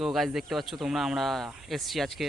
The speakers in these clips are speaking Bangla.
সো গাছ দেখতে পাচ্ছ তোমরা আমরা এসছি আজকে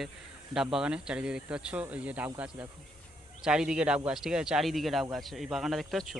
ডাব বাগানে। চারিদিকে দেখতে পাচ্ছ এই যে ডাব গাছ দেখো। চারিদিকে ডাব গাছ ঠিক আছে? চারিদিকে ডাব গাছ। এই বাগানটা দেখতে পাচ্ছ?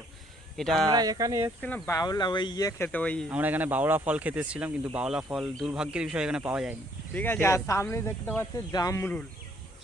এটা এখানে এসেছিলাম বাউলা ওই ইয়ে খেতে ওই আমরা এখানে বাওলা ফল খেতে এসেছিলাম কিন্তু বাওলা ফল দুর্ভাগ্যের বিষয় এখানে পাওয়া যায়নি। ঠিক আছে আর সামনে দেখতে পাচ্ছে জামরুল।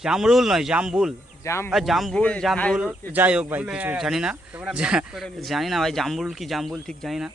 জামরুল নয় জামবুল। জাম জামবুল জামবুল। যাই হোক ভাই কিছু জানি না। জানি না ভাই জামবুল কি জামবুল ঠিক জানি না।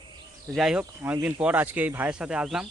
যাই হোক অনেকদিন পর আজকে এই ভাইয়ের সাথে আসলাম।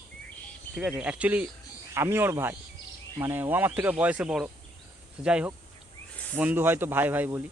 ঠিক আছে? অ্যাকচুয়ালি আমি ওর ভাই। মানে ও আমার থেকে বয়সে বড়। যাই হোক বন্ধু হয়তো ভাই ভাই বলি।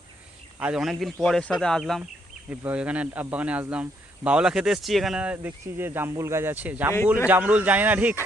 আজ অনেকদিন পর এর সাথে আসলাম। এখানে ডাব বাগানে আসলাম। বাওলা খেতে এসেছি এখানে দেখছি যে জাম্বুল গাছ আছে। জাম্বুল জামরুল জানি না ঠিক।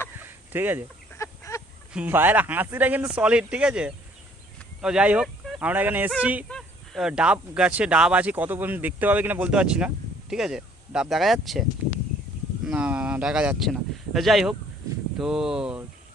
ঠিক আছে? ভাইয়ের হাসিটা কিন্তু সলিড ঠিক আছে? তো যাই হোক আমরা এখানে এসেছি। ডাব গাছে ডাব আছে কত দেখতে পাবে কিনা বলতে পারছি না। ঠিক আছে? ডাব দেখা যাচ্ছে? না, দেখা যাচ্ছে না। যাই হোক তো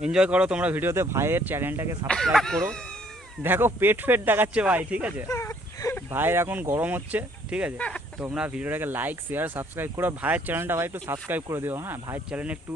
এনজয় করো তোমরা ভিডিওতে ভাইয়ের চ্যানেলটাকে সাবস্ক্রাইব করো। দেখো পেট ফেট দেখাচ্ছে ভাই ঠিক আছে? ভাইয়ের এখন গরম হচ্ছে ঠিক আছে? তোমরা ভিডিওটাকে লাইক শেয়ার সাবস্ক্রাইব করো। ভাইয়ের চ্যানেলটা ভাই একটু সাবস্ক্রাইব করে দিও হ্যাঁ? ভাইয়ের চ্যানেলে একটু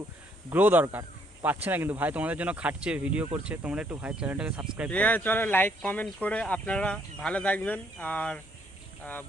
গ্রো দরকার। পাচ্ছে না কিন্তু ভাই তোমাদের জন্য খাটছে ভিডিও করছে। তোমরা একটু ভাইয়ের চ্যানেলটাকে সাবস্ক্রাইব করো। চলো লাইক কমেন্ট করে আপনারা ভালো থাকবেন। আর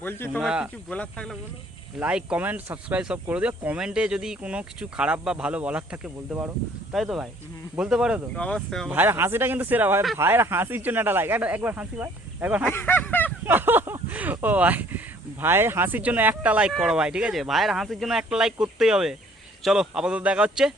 বলছি তোমার কিছু বলার থাকলে বলো। লাইক কমেন্ট সাবস্ক্রাইব সব করে দিও। কমেন্টে যদি কোনো কিছু খারাপ বা ভালো বলার থাকে বলতে পারো। তাই তো ভাই? বলতে পারো তো? ভাইয়ের হাসিটা কিন্তু সেরা ভাই। ভাইয়ের হাসির জন্য একটা লাইক একবার হাসি ভাই। একবার হাসি। ও ভাই। ভাইয়ের হাসির জন্য একটা লাইক করো ভাই ঠিক আছে? ভাইয়ের হাসির জন্য একটা লাইক করতেই হবে। চলো আপাতত দেখা হচ্ছে।